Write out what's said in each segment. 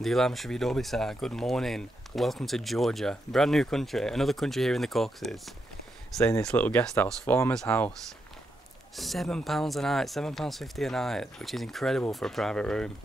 Dilam Shavidobisa, good morning. Welcome to Georgia, brand new country, another country here in the Caucasus. Stay in this little guest house, farmer's house. Seven pounds a night, seven pounds fifty a night, which is incredible for a private room.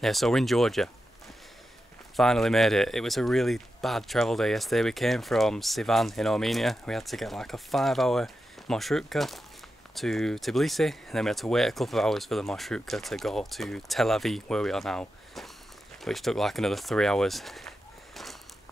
Yeah, so we're in Georgia. Finally made it. It was a really bad travel day yesterday. We came from Sivan in Armenia. We had to get like a five hour marshrutka to Tbilisi, and then we had to wait a couple of hours for the marshrutka to go to Telavi, where we are now which took like another three hours.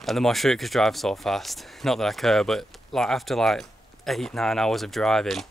And the marshrutkas drive so fast. Not that I care, but like after like eight, nine hours of driving,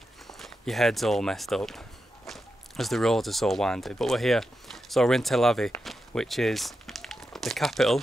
your head's all messed up as the roads are so windy. But we're here, so we're in Telavi, which is the capital,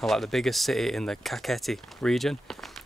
or like the biggest city in the Kakheti region,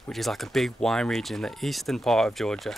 which is like a big wine region in the eastern part of Georgia.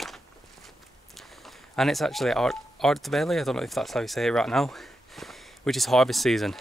And it's actually Art Artveli, I don't know if that's how you say it right now, which is harvest season.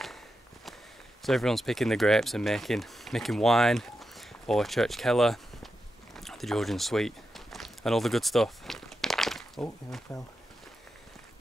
So everyone's picking the grapes and making making wine or churchkela, the Georgian sweet, and all the good stuff. Oh, yeah, I fell.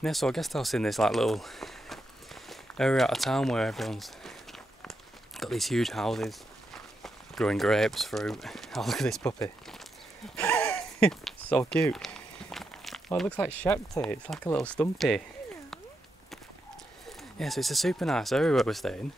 Yeah, so I guess I was in this like little area out of town where everyone's got these huge houses growing grapes, fruit. Oh, look at this puppy. so cute. Oh, it looks like Shakti. It's like a little stumpy. Yeah, so it's a super nice area where we're staying.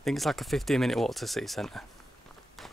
I think it's like a 15 minute walk to city centre.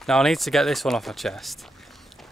Now I need to get this one off my chest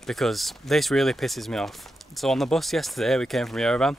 because this really pisses me off. So on the bus yesterday we came from Yerevan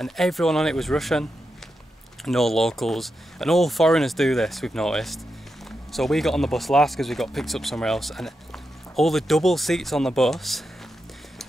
and everyone on it was Russian, no locals, and all foreigners do this we've noticed. So we got on the bus last because we got picked up somewhere else and all the double seats on the bus,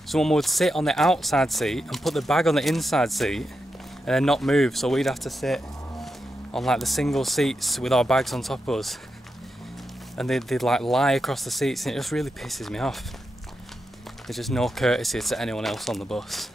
someone would sit on the outside seat and put the bag on the inside seat and then not move so we'd have to sit on like the single seats with our bags on top of us. And they'd, they'd like lie across the seats and it just really pisses me off. There's just no courtesy to anyone else on the bus.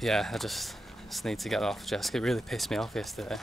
Yeah I just, just need to get off chest it really pissed me off yesterday.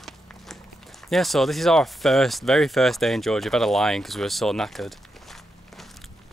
Yeah so this is our first very first day in Georgia. I've had a line because we were so knackered.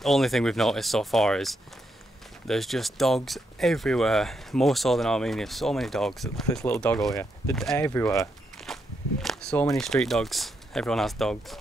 Only thing we've noticed so far is there's just dogs everywhere, more so than Armenia. So many dogs. This little dog over here, they're everywhere. So many street dogs. Everyone has dogs.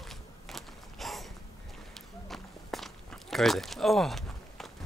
Crazy. Oh.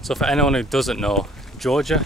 So for anyone who doesn't know, Georgia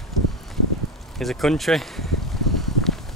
is a country,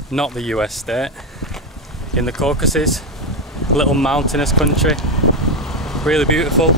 not the US state, in the Caucasus, little mountainous country, really beautiful.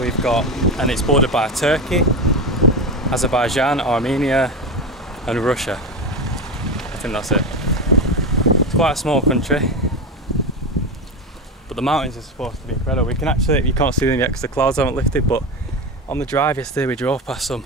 We've got, and it's bordered by Turkey, Azerbaijan, Armenia, and Russia. I think that's it. It's quite a small country, but the mountains are supposed to be incredible. We can actually, you can't see them yet because the clouds haven't lifted, but on the drive yesterday we drove past some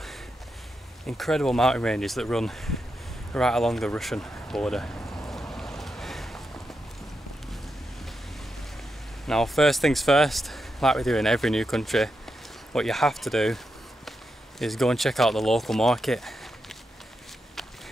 incredible mountain ranges that run right along the Russian border. Now, first things first, like we do in every new country, what you have to do is go and check out the local market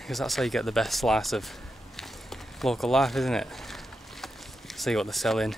because that's how you get the best slice of local life isn't it? See what they're selling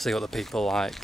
see what the people like.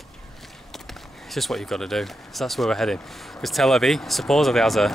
It's just what you've got to do. So that's where we're heading. Because Telavi supposedly has a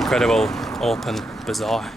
incredible open bazaar.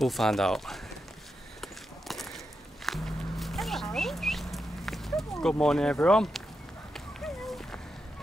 We'll find out. Good morning everyone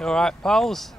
alright, pals?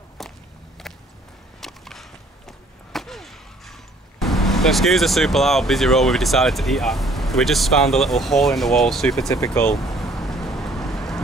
So excuse the super loud busy road we decided to eat at. We just found a little hole in the wall, super typical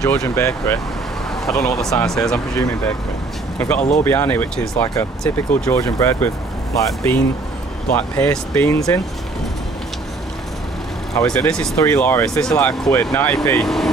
Georgian bakery. I don't know what the sign says, I'm presuming bakery. We've got a lobiani, which is like a typical Georgian bread with like bean, like paste beans in. How is it? This is three laris. This is like a quid, 90p.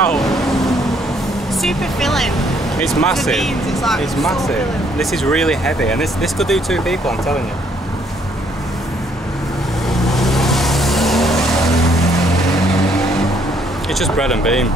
Shout. Super filling. It's massive. it's, like it's massive. So this is really heavy, and this this could do two people. I'm telling you. It's just bread and bean,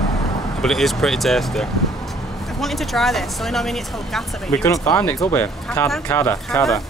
but it is pretty tasty. I've wanted to try this, so I know I mean it's called gata, but we couldn't find it, could we? Kada, kada, kada.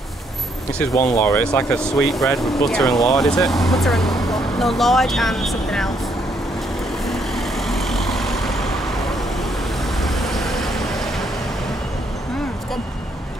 This is one lard. It's like a sweet bread with butter yeah. and lard, is it? Butter and no lard and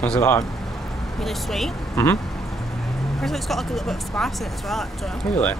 Was it like? really sweet. Mm-hmm. Whereas it's got like a little bit of spice in it as well, actually. Really?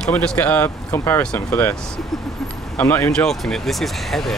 Can we just get a comparison for this? I'm not even joking. It This is heavy.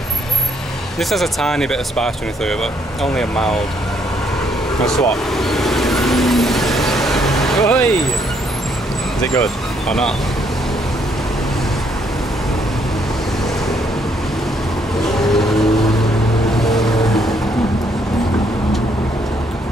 This has a tiny bit of spice running through it, but only a mild. Let's swap. Oi! Is it good or not?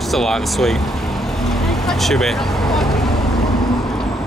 Just a light and sweet. Chewy.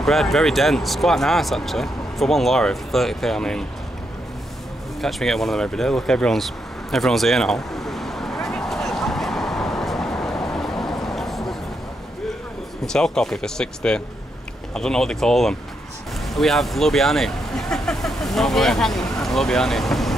Bread, very dense, quite nice actually. For one lari, for 30p, I mean, catch me getting one of them every day. Look, everyone's everyone's here now. You can sell coffee for 60. I don't know what they call them. We have Lubiani. Lubiani.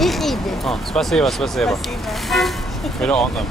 Ich rede. Oh, spasiba, spasiba. We don't want them.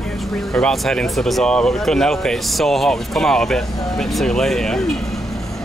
Yeah, it's really We're about to head into the bazaar, but we couldn't help it. It's so hot. We've come out a bit, a bit too late here.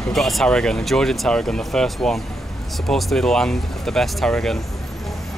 We've got a tarragon, a Georgian tarragon, the first one. It's supposed to be the land of the best tarragon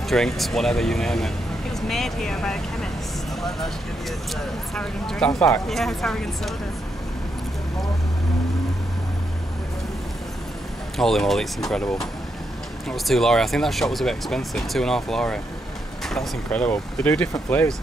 drinks, whatever you name it. It was made here by a chemist. It's Tarragon drink. that a fact? Yeah, Tarragon soda. Holy moly, it's incredible. That was two lari. I think that shot was a bit expensive, two and a half lari. That's incredible. They do different flavours.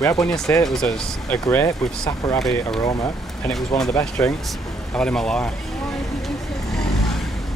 We had one yesterday. It was a, a grape with saperavi aroma, and it was one of the best drinks I've had in my life.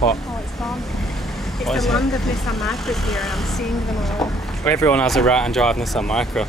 What? Oh, it's gone. It's What the it? land of Nissan Micras here, and I'm seeing them all. Everyone has a right and drive Nissan Micra.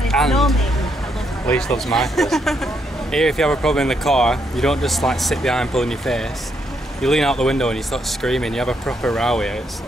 And And- you know me, I love Leash loves micras. Here, if you have a problem in the car, you don't just like sit behind pulling your face. You lean out the window and you start screaming. You have a proper row here. It's,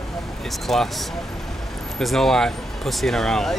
it's class. There's no like pussying around.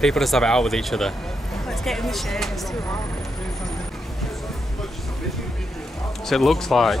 People just have it out with each other. Let's get in the shade, it's too hot. So it looks like,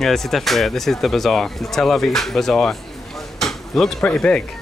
yeah, this is definitely it. This is the bazaar, the Telavi bazaar. It looks pretty big.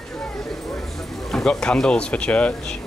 We've got candles for church.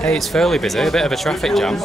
Hey, it's fairly busy. A bit of a traffic jam.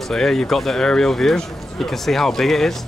So yeah, you've got the aerial view. You can see how big it is.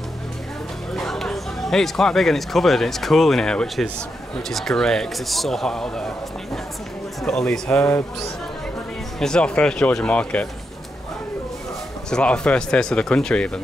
Hey, it's quite big and it's covered. And it's cool in here, which is which is great because it's so hot out there. We've got all these herbs. This is our first Georgia market. This is like our first taste of the country, even.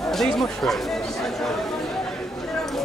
Are these mushrooms?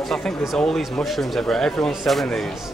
So I think there's all these mushrooms everywhere. Everyone's selling these.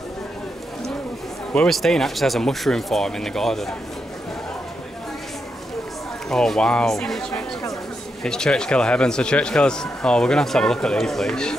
Where we're staying actually has a mushroom farm in the garden. Oh wow. See the church colours. It's Churchkela Heaven. So Churchkela's. Oh, we're gonna have to have a look at these, please.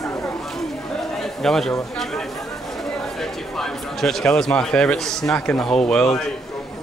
Churchkela's my favourite snack in the whole world.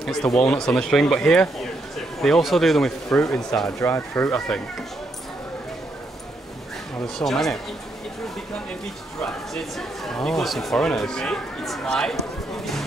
It's the walnuts on the string, but here they also do them with fruit inside, dried fruit, I think. Oh, there's so many. It will become a bit dry. That's it. Oh, some foreigners It's high.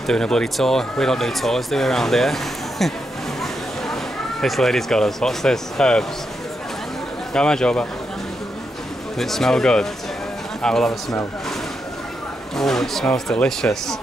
doing a bloody tour. We don't do tours, do we, around here? this lady's got us. What's this? Herbs. Got my job. Does it smell good? I will have a smell. Oh, it smells delicious.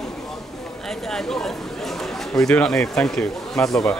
We do not need, thank you, Mad Lover.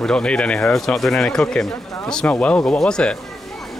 We don't need any herbs, not doing any cooking. It smelled well good. What was it?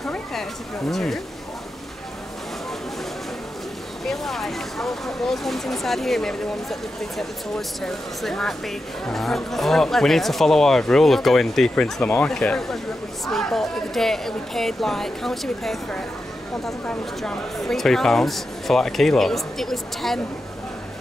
Curry paste if you want to. I feel like those ones inside here, maybe the ones that they take the tours to, so they might be. Ah. Oh, we need to follow our rule of going deeper into the The market. fruit leather we, bought the other day, we paid like, how much did we pay for it? 1,500 dirham. Three, Three pounds for like a It kilo. was, it was 10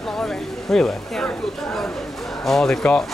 lari. Really? Yeah. Oh, they've got.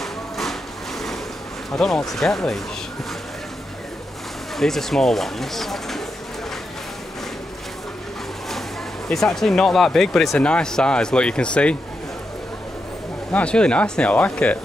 I don't know what to get, leash. These are small ones. It's actually not that big, but it's a nice size. Look, you can see. No, it's really nice now. I like it.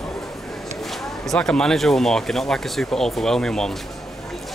It's like a manageable market, not like a super overwhelming one.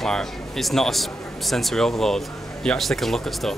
Like, it's not a sensory overload. You actually can look at stuff.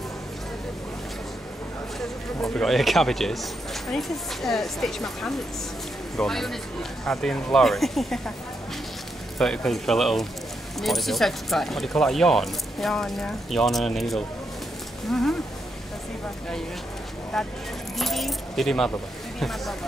What have we got here? Cabbages. I need to uh, stitch my pants. Go on. then. Add the in lari. 30p for a little. What is it? What do you call that? A yarn? Yeah, yeah. Yarn and a needle. Didi. Didi Mababa. Didi Mababa.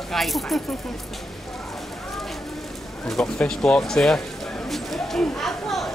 We've got fish blocks here.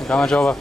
Grandma Jova.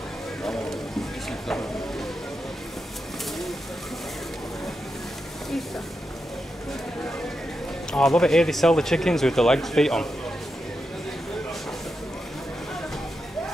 Oh, I love it here. They sell the chickens with the legs, feet on.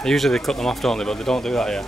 Usually they cut them off, don't they? But they don't do that here.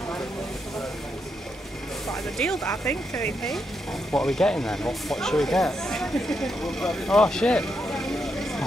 Quite a good deal, I think. 30p. What are we getting then? What, what should we get? oh shit!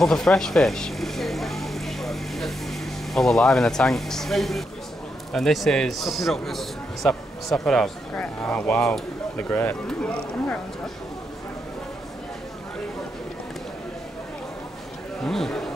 All the fresh fish. All alive in the tanks. And this is Sap Saparab. Great. Ah wow, the right on top.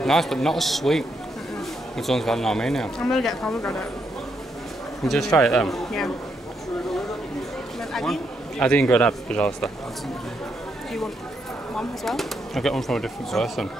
Nice, but not as sweet. This one's got in Armenia. I'm gonna get pomegranate. You just try it then. Yeah. Then Aggie, I didn't grab pожалуйста. do you want one as well? I'll get one from a different person.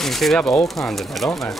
You can see they have all kinds in there, don't they?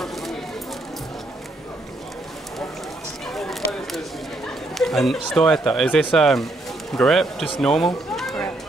And что это? Is this um, grape, just normal? Correct.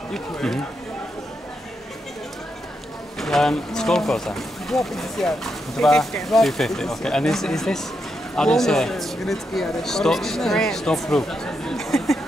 Um, сколько это? 250. 250, okay. And is, is this, how do you say? Грецкий арест. 100, Great. 100 frukt.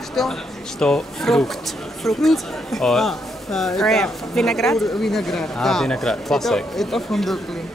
Что? 100 frukt. Fruit. Or, А, это Grape. Виноград. ур- Виноград, а, да. виноград, Это, classic. это фундуклин.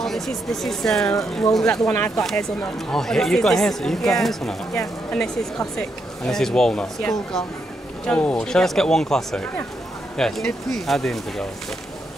Oh, this is this is uh, well, that the one I've got hazelnut. Oh, And yeah, this you've is got this- hazel- you've got yeah, hazelnut? Yeah, and this is classic. and this is um, walnut. Yeah. Сколько? John, Oh, should shall we us get one classic? Yeah. Yes. Эти. Один, пожалуйста.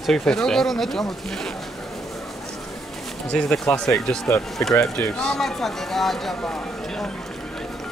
250. Рогору This is the classic, just the, the grape juice.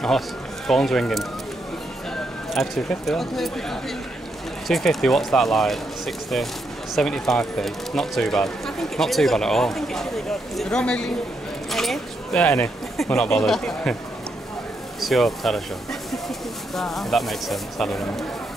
Oh, phone's ringing. I have two fifty. Two fifty. what's that like? 60, 75p. Not too bad. Not too bad at all. I think it's really good. Any? Yeah, any. We're not bothered. it's your terrace. that makes sense, I don't know.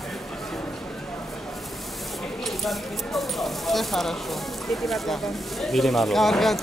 Все хорошо. Didi Madaba. Really mad love. Каргат.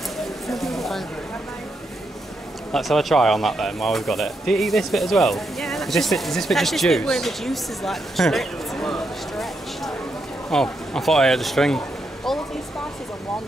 Let's have a try on that then while we've got it. Do you eat this bit as well? Yeah, that's Is this just, bit- is this bit that's just just juice? where the juice is like stripped, stretched. Oh, I thought I had a string. All of these spices are one.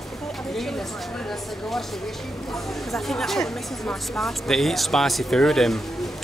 Because I think that's what we're missing from our spice. They eat spicy food in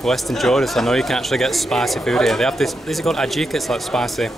Western Jordan, so I know you can actually get spicy food here. They have this, these are called ajik, it's like spicy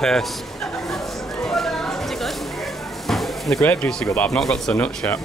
paste. Is it good? The grape juice is good, but I've not got to the nuts yet.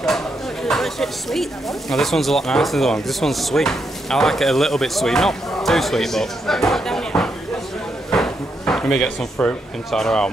Oh, it's really good. It's, it's sweet, that one. Now this one's a lot nicer than the one, 'cause this one's sweet. I like it a little bit sweet, not too sweet, but Down here. let me get some fruit inside or out.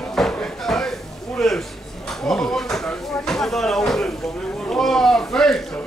Ah, feito.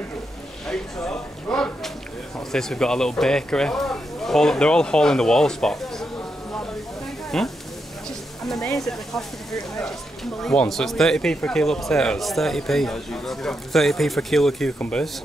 What's this? We've got a little bakery. They're all hole in the wall spots. Hmm? Just, I'm amazed at the cost of the fruit and veg. One, so it's 30p for a kilo of potatoes, 30p. 30p for a kilo of cucumbers.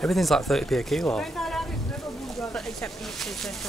Everything's like 30p a kilo. But except peach is just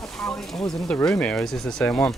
like a pound. Oh, there's another room here, or is this the same one?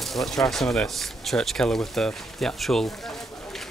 So let's try some of this churchkela with the, the actual.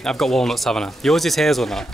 I've got walnuts, haven't I? Yours is hazelnut.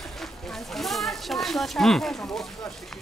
Shall, shall I try hazelnut?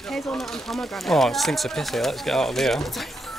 Hazelnut and pomegranate. Oh, it stinks of piss here. Let's get out of here.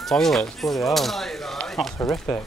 Toilets, bloody hell. That's horrific.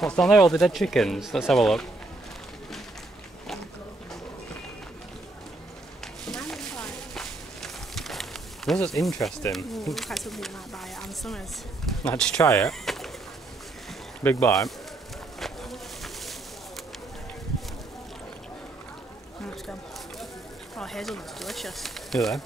What's down there? All the dead chickens. Let's have a look. This is interesting. Mm, like something you might buy at Ann Summers. Let's just try it. Big bite. Mm, it's good. Oh, hazelnut's delicious. Yeah.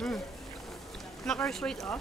there? Not very sweet though.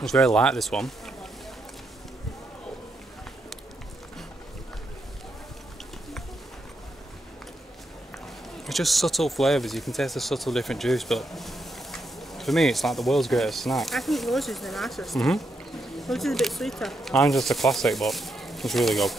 It's very light, this one. It's just subtle flavours. You can taste the subtle different juice, but for me, it's like the world's greatest snack. I think yours is the nicest. Mm hmm Yours is a bit sweeter. I'm just a classic, but it's really good.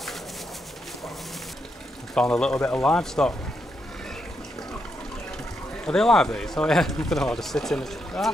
I found a little bit of livestock. Are they alive these? Oh yeah, don't know, I'll just sit in it. Ah.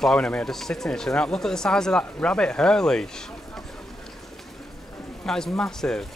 plowing them here, just sitting here chilling out. Look at the size of that rabbit hair leash. That is massive.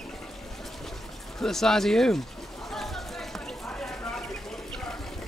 Look at the size of you.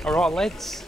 Our legs.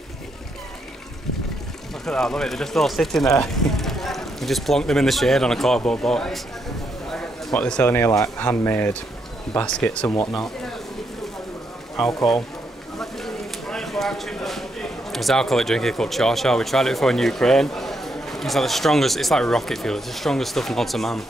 Look at that, I love it. They're just all sitting there. we just plonked them in the shade on a cardboard box. What they're selling here, like handmade baskets and whatnot. Alcohol. There's alcoholic drink here called Chacha. We tried it before in Ukraine. It's like the strongest, it's like rocket fuel. It's the strongest stuff known to man.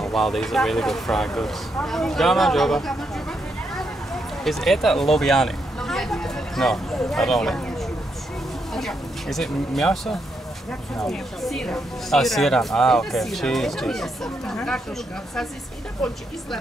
Oh wow, these are really good fried goods. Is it that Lobiani? No, I don't know. Is it miasto? No. Oh, siram. Ah, okay. Cheese, cheese.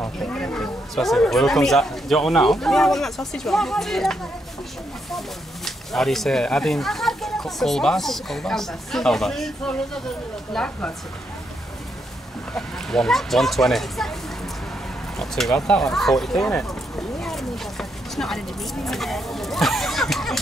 Okay. Спасибо. Welcome za... Do you want one now? Yeah, I want that sausage one. How do you say it? Adin ko- kolbas? Kolbas? Kolbas. One, 120. Not too bad that, like 40 in it. It's not added in meat.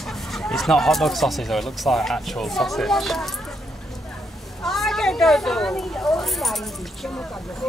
It's not hot dog sausage though, it looks like actual sausage.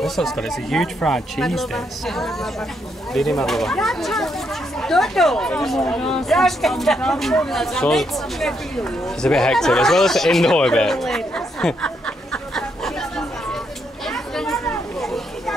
This looks good, it's a huge fried cheese this. Didi Madlova. So, it's a bit hectic, as well as the indoor bit.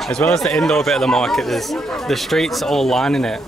As well as the indoor bit of the market, there's the streets are all lining it.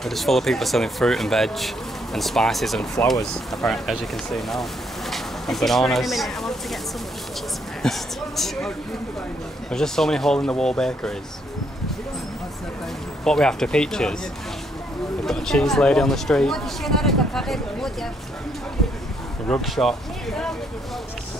They're just full of people selling fruit and veg and spices and flowers, apparently, as you can see now. And bananas. There's just so many hole in the wall bakeries. What we after peaches? We've got a cheese lady on the street, a rug shop.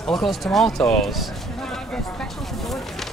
Oh, look at those tomatoes.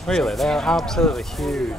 Really, they are absolutely huge.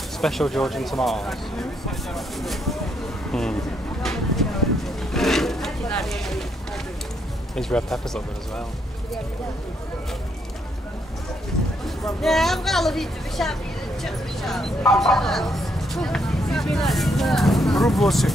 Special Georgian tomatoes. Hmm. These red peppers look good as well. Rubosi.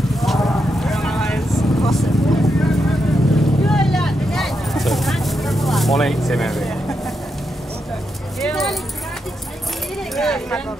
180 maybe.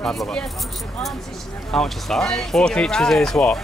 Mad lover. How much is that? Four peaches is what?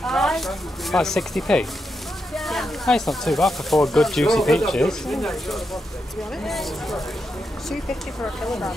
About 60p. That's not too bad for four good juicy peaches. Two fifty for a kilogram.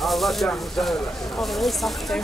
Oh, they're really soft too.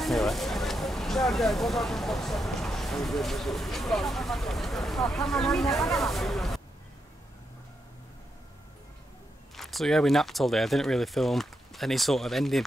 So yeah, we napped all day. I didn't really film any sort of ending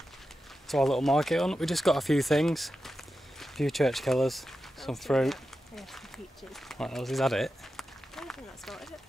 to our little market on. We just got a few things, a few churchkelas, some fruit. Yeah, some peaches. What else? Is that it? Think that's not it.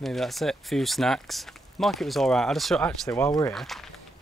Maybe that's it. A few snacks. Market was alright. I just showed, actually while we're here, can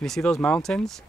you see those mountains?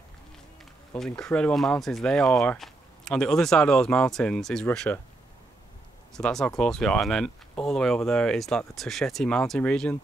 Those incredible mountains. They are on the other side of those mountains is Russia. So that's how close we are. And then all the way over there is like the Tusheti mountain region,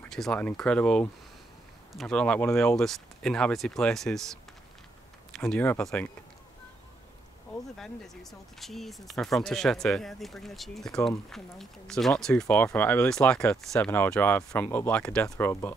which is like an incredible, I don't know, like one of the oldest inhabited places in Europe, I think. All the vendors who sold the cheese and stuff. from today, Yeah, they bring the cheese. They come. the mountains. So not too far from it. Well, it's like a seven-hour drive from up like a death road, but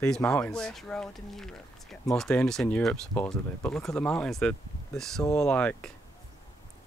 these mountains. The worst road in Europe to get. most dangerous in Europe supposedly. But look at the mountains; they're they're so like,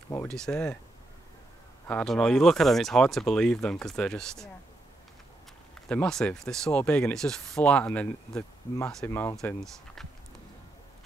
what would you say? I don't know. You look at them; it's hard to believe them because they're just Yeah. they're massive. They're so big, and it's just flat, and then the massive mountains.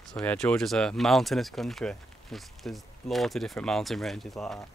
So yeah, Georgia's a mountainous country. There's there's loads of different mountain ranges like that.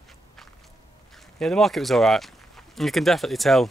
Yeah, the market was alright. You can definitely tell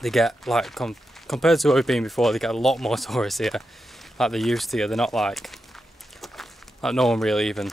they get like com- compared to where we've been before, they get a lot more tourists here, like they used to. here. They're not like like no one really even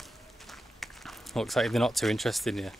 looks like they're not too interested in you.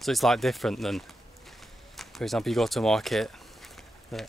So it's like different than, for example, you go to a market. That,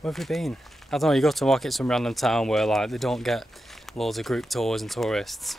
where have we been? I don't know. You go to a market some random town where like they don't get loads of group tours and tourists,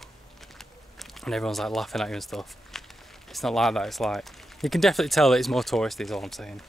and everyone's like laughing at you and stuff. It's not like that. It's like you can definitely tell that it's more touristy. Is all I'm saying.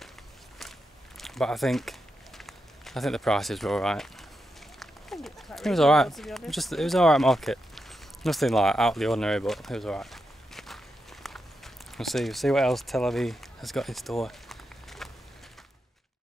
But I think, I think the prices were alright. I think it's quite It was was honest. just it was alright market. Nothing like out of the ordinary, but it was alright. We'll see. We'll see what else Telavi has got in store.